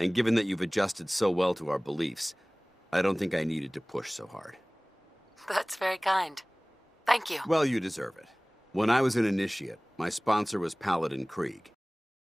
And given that you've adjusted so well to our beliefs, I don't think I needed to push so hard. That's very kind. Thank you. Well, you deserve it. When I was an initiate, my sponsor was Paladin Krieg,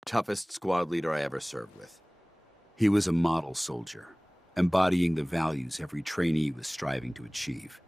toughest squad leader I ever served with. He was a model soldier, embodying the values every trainee was striving to achieve.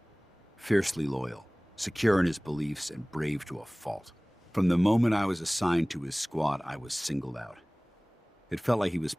Fiercely loyal, secure in his beliefs, and brave to a fault. From the moment I was assigned to his squad, I was singled out. It felt like he was